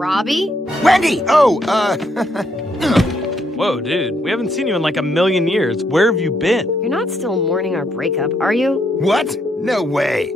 Robbie? Wendy! Oh, uh. Whoa, dude, we haven't seen you in like a million years. Where have you been? You're not still mourning our breakup, are you? what? No way.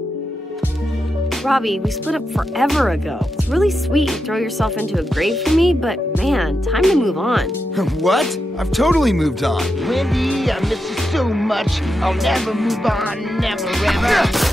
Robbie, we split up forever ago. It's really sweet you throw yourself into a grave for me, but man, time to move on. what? I've totally moved on. Wendy, I miss you so much. I'll never move on, never ever.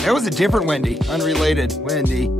That was a different Wendy. Unrelated Wendy.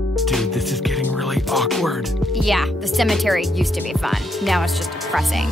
Awkward. Yeah, the cemetery used to be fun. Now it's just depressing.